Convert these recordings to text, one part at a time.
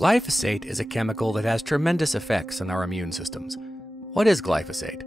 Glyphosate is a chemical that has tremendous effects on our immune systems. What is glyphosate?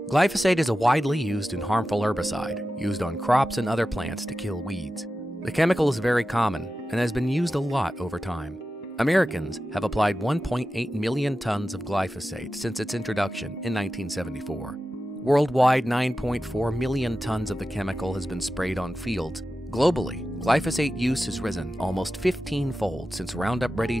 Glyphosate is a widely used and harmful herbicide used on crops and other plants to kill weeds. The chemical is very common and has been used a lot over time. Americans have applied 1.8 million tons of glyphosate since its introduction in 1974. Worldwide, 9.4 million tons of the chemical has been sprayed on fields. Globally, glyphosate use has risen almost 15 fold since Roundup Ready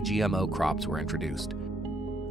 GMO crops were introduced.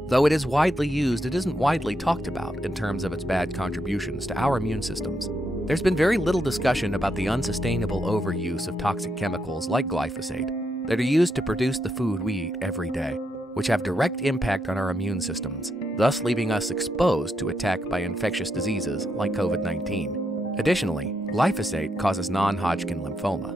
Though it is widely used, it isn't widely talked about in terms of its bad contributions to our immune systems. There's been very little discussion about the unsustainable overuse of toxic chemicals like glyphosate that are used to produce the food we eat every day, which have direct impact on our immune systems, thus leaving us exposed to attack by infectious diseases like COVID 19. Additionally, glyphosate causes non Hodgkin lymphoma.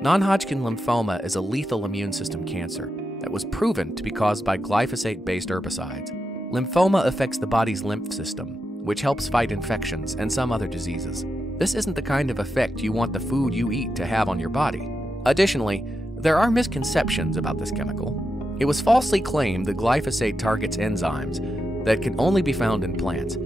Non Hodgkin lymphoma is a lethal immune system cancer that was proven to be caused by glyphosate based herbicides. Lymphoma affects the body's lymph system, which helps fight infections and some other diseases. This isn't the kind of effect you want the food you eat to have on your body. Additionally, there are misconceptions about this chemical. It was falsely claimed that glyphosate targets enzymes that can only be found in plants.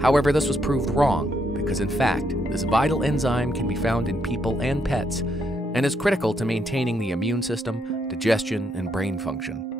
However, this was proved wrong because, in fact, this vital enzyme can be found in people and pets and is critical to maintaining the immune system, digestion, and brain function.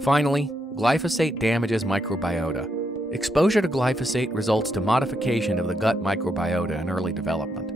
Finally, glyphosate damages microbiota. Exposure to glyphosate results to modification of the gut microbiota in early development.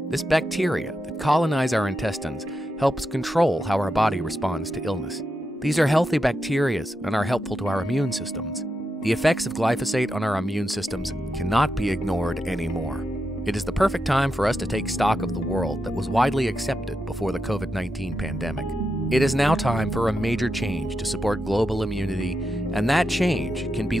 This bacteria that colonize our intestines helps control how our body responds to illness. These are healthy bacteria and are helpful to our immune systems. The effects of glyphosate on our immune systems cannot be ignored anymore. It is the perfect time for us to take stock of the world that was widely accepted before the COVID 19 pandemic. It is now time for a major change to support global immunity, and that change can be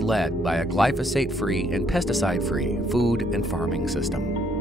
led by a glyphosate free and pesticide free food and farming system.